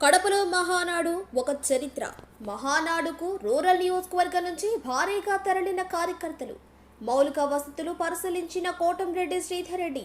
కడపలో మహానాడు ఒక చరిత్ర. మహానాడుకు రూరల్ నియోజకవర్గం నుంచి భారీగా తరలిన కార్యకర్తలు మౌలిక వసతులు పరిశీలించిన కోటంరెడ్డి శ్రీధర్ రెడ్డి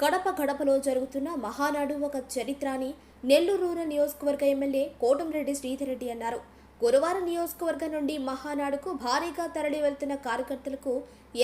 కడప కడపలో జరుగుతున్న మహానాడు ఒక చరిత్ర అని నెల్లూరు రూరల్ నియోజకవర్గ ఎమ్మెల్యే కోటంరెడ్డి శ్రీధర్ రెడ్డి అన్నారు. గురువారం నియోజకవర్గం నుండి మహానాడుకు భారీగా తరలి వెళ్తున్న కార్యకర్తలకు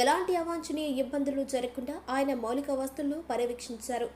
ఎలాంటి అవాంఛనీయ ఇబ్బందులు జరగకుండా ఆయన మౌలిక వస్తువులను పర్యవేక్షించారు.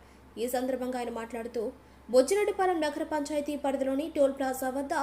ఈ సందర్భంగా ఆయన మాట్లాడుతూ బొచ్చిరెడ్డిపాలెం నగర పంచాయతీ పరిధిలోని టోల్ ప్లాజా వద్ద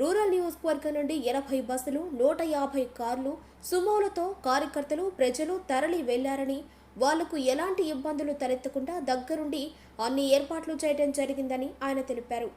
రూరల్ నియోజకవర్గం నుండి ఎనభై బస్సులు నూట యాభై కార్లు సుమోలతో కార్యకర్తలు ప్రజలు తరలి వెళ్ళారని వాళ్ళకు ఎలాంటి ఇబ్బందులు తలెత్తకుండా దగ్గరుండి అన్ని ఏర్పాట్లు చేయడం జరిగిందని ఆయన తెలిపారు.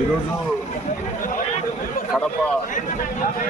ఈరోజు కడప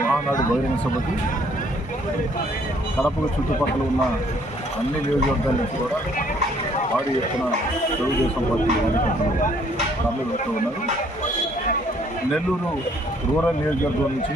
మహానాడు బహిరంగ సభకి కడపకు చుట్టుపక్కల ఉన్న అన్ని నియోజకవర్గాల కూడా భారీ ఎత్తున తెలుగుదేశం పార్టీ కార్యకర్తలు తరలి వెళ్తూ ఉన్నారు. నెల్లూరు రూరల్ నియోజకవర్గం నుంచి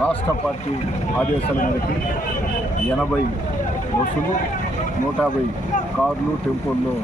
రాష్ట్ర పార్టీ ఆదేశాల మేరకు ఎనభై బస్సులు నూట యాభై కార్లు టెంపోల్లో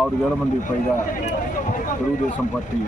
ఆరు వేల మంది పైగా తెలుగుదేశం పార్టీ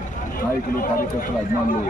నాయకులు కార్యకర్తల అభిమానులు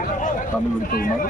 తరలి వెళుతూ ఉన్నారు.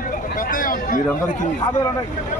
మీరందరికీ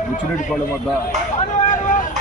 బుచ్చిరెడ్డిపాలెం వద్ద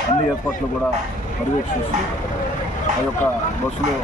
అన్ని ఏర్పాట్లు కూడా పర్యవేక్షిస్తూ ఆ యొక్క బస్సులో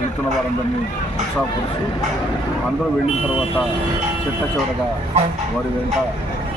వెళ్తున్న వారందరినీ ఉత్సాహపరుస్తూ అందరూ వెళ్ళిన తర్వాత చిట్ట చివరగా వారి వెంట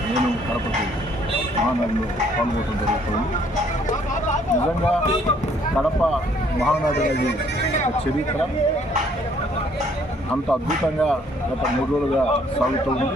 నేను కడపకి మహానగరంలో పాల్గొనడం జరుగుతుంది. నిజంగా కడప మహానాడు అనేది ఒక చరిత్ర అంత అద్భుతంగా గత మూడు రోజులుగా సాగుతూ ఉంది.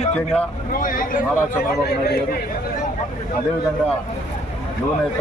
ముఖ్యంగా నారా చంద్రబాబు నాయుడు గారు అదేవిధంగా యువనేత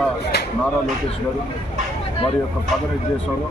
నారా లోకేష్ గారు వారి యొక్క పద నిర్దేశంలో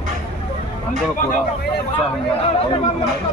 అందరూ కూడా ఉత్సాహంగా పాల్గొంటున్నారు.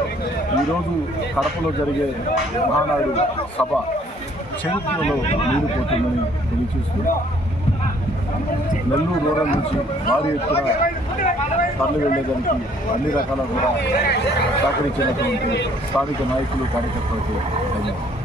ఈరోజు కడపలో జరిగే మహానాడు సభ చరిత్రలో నీరుపోతుందని తెలియచేస్తూ నెల్లూరు రూరల్ నుంచి భారీ ఎత్తున తరలి వెళ్ళేదానికి అన్ని రకాల కూడా సహకరించినటువంటి స్థానిక నాయకులు కార్యకర్తలకు ధన్యవాదాలు.